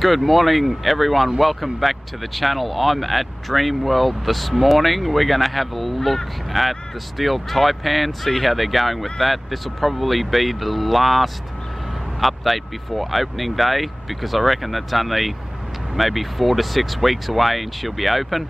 Good morning everyone, welcome back to the channel. I'm at Dreamworld this morning. We're going to have a look at the steel taipan, see how they're going with that. This will probably be the last update before opening day because I reckon that's only maybe four to six weeks away and she'll be open.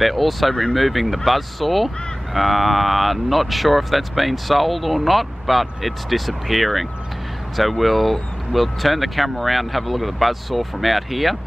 They're also removing the buzz saw. Uh, not sure if that's been sold or not, but it's disappearing. So we'll we'll turn the camera around and have a look at the buzz saw from out here.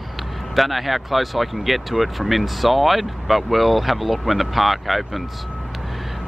Don't know how close I can get to it from inside, but we'll have a look when the park opens.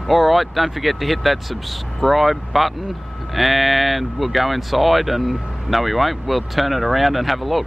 Alright, don't forget to hit that subscribe button and we'll go inside and no we won't, we'll turn it around and have a look.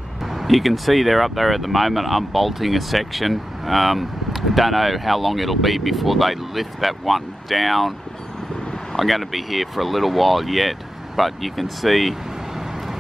You can see they're up there at the moment unbolting a section. Um, don't know how long it'll be before they lift that one down. I'm going to be here for a little while yet, but you can see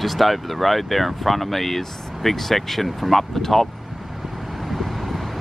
just over the road there in front of me is a big section from up the top.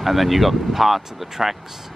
And then you got parts of the tracks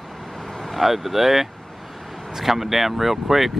over there. It's coming down real quick.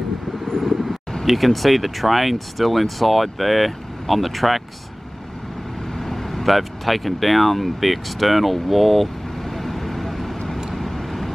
You can see the train still inside there on the tracks. They've taken down the external wall.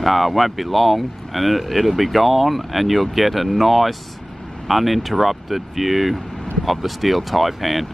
Uh, won't be long and it'll be gone and you'll get a nice uninterrupted view of the steel taipan.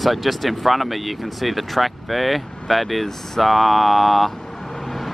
So just in front of me you can see the track there. That is uh,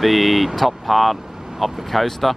the top part of the coaster.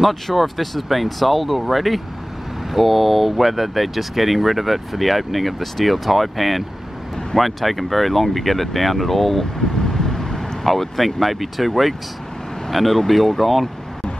Not sure if this has been sold already or whether they're just getting rid of it for the opening of the steel taipan. Won't take them very long to get it down at all. I would think maybe two weeks and it'll be all gone.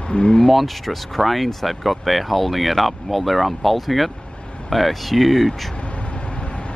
Monstrous cranes they've got there holding it up while they're unbolting it. They are huge.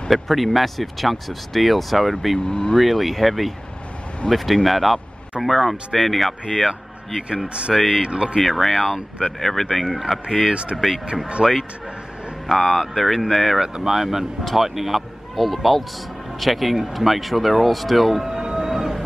They're pretty massive chunks of steel, so it'll be really heavy lifting that up. From where I'm standing up here, you can see looking around that everything appears to be complete. Uh, they're in there at the moment tightening up all the bolts, checking to make sure they're all still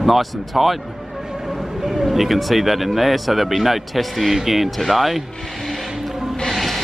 nice and tight. You can see that in there, so there'll be no testing again today.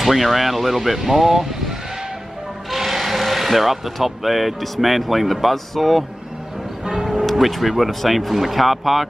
Swing around a little bit more. They're up the top there dismantling the buzz saw, which we would have seen from the car park.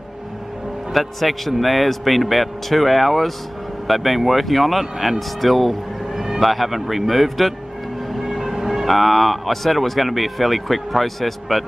That section there has been about two hours. They've been working on it and still they haven't removed it. Uh, I said it was going to be a fairly quick process, but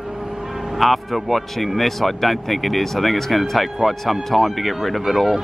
after watching this, I don't think it is. I think it's going to take quite some time to get rid of it all.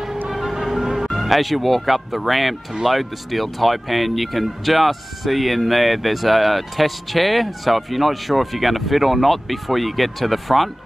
As you walk up the ramp to load the steel taipan, you can just see in there there's a test chair. So if you're not sure if you're going to fit or not before you get to the front,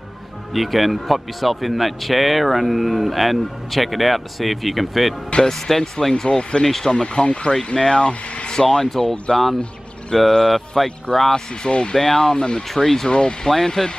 you can pop yourself in that chair and, and check it out to see if you can fit. The stenciling's all finished on the concrete now, signs all done, the fake grass is all down and the trees are all planted.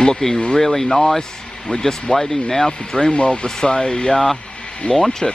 Looking really nice. We're just waiting now for Dreamworld to say uh, launch it.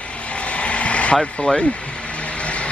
Hopefully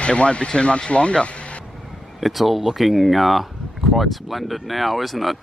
it won't be too much longer. It's all looking uh, quite splendid now, isn't it?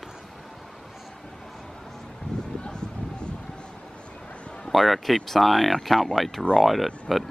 Like I keep saying, I can't wait to ride it, but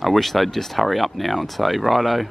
I wish they'd just hurry up now and say, righto,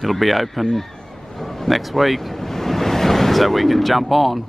it'll be open next week so we can jump on.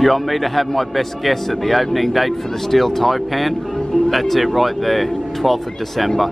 You want me to have my best guess at the opening date for the steel taipan? That's it right there, 12th of December.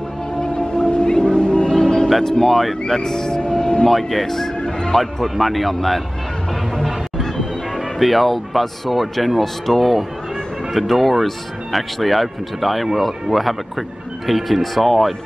That's my that's my guess. I'd put money on that. The old Buzzsaw General Store. The door is actually open today and we'll we'll have a quick peek inside.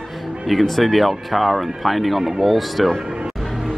You can see the old car and painting on the wall still.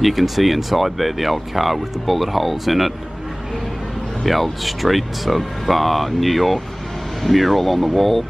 You can see inside there the old car with the bullet holes in it the old streets of uh, New York mural on the wall.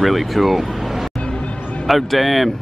Really cool. Oh damn,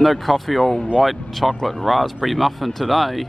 no coffee or white chocolate raspberry muffin today.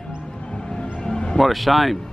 What a shame.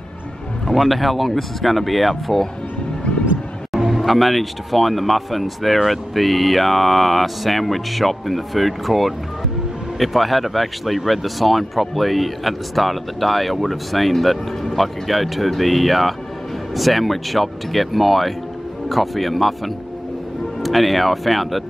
I wonder how long this is going to be out for. I managed to find the muffins there at the uh, sandwich shop in the food court if I had have actually read the sign properly at the start of the day, I would have seen that I could go to the uh, sandwich shop to get my coffee and muffin. Anyhow, I found it.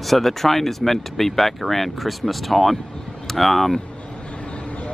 So the train is meant to be back around Christmas time. Um,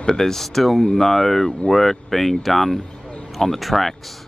but there's still no work being done on the tracks.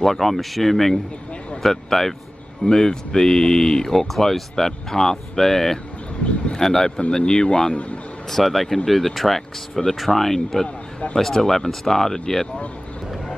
Like I'm assuming that they've moved the or closed that path there and open the new one so they can do the tracks for the train, but they still haven't started yet.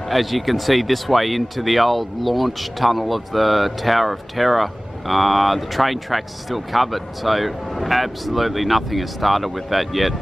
As you can see this way into the old launch tunnel of the Tower of Terror, uh, the train tracks are still covered, so absolutely nothing has started with that yet.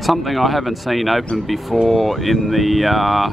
Something I haven't seen open before in the uh,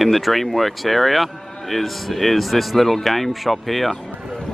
in the DreamWorks area is is this little game shop here.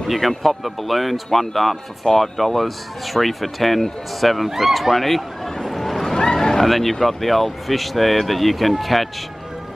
You can pop the balloons, one dart for five dollars, three for ten, seven for twenty, and then you've got the old fish there that you can catch,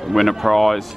win a prize,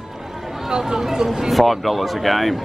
five dollars a game.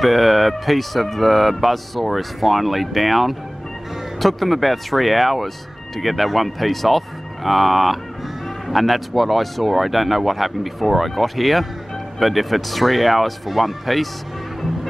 The piece of the buzzsaw is finally down. Took them about three hours to get that one piece off. Uh, and that's what I saw. I don't know what happened before I got here, but if it's three hours for one piece,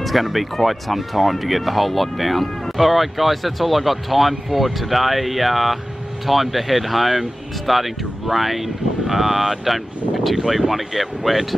it's going to be quite some time to get the whole lot down. All right, guys, that's all I got time for today. Uh, time to head home. It's starting to rain. Uh, don't particularly want to get wet.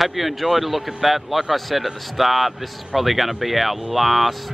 Hope you enjoyed a look at that. Like I said at the start, this is probably going to be our last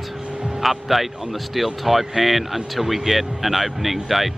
update on the steel taipan until we get an opening date.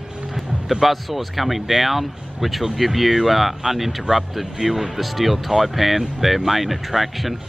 The buzzsaw is coming down, which will give you an uninterrupted view of the steel taipan, their main attraction.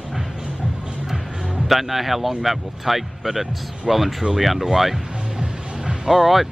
Don't know how long that will take, but it's well and truly underway. All right,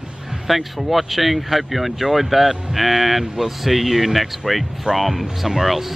thanks for watching. Hope you enjoyed that, and we'll see you next week from somewhere else.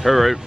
Hooroo.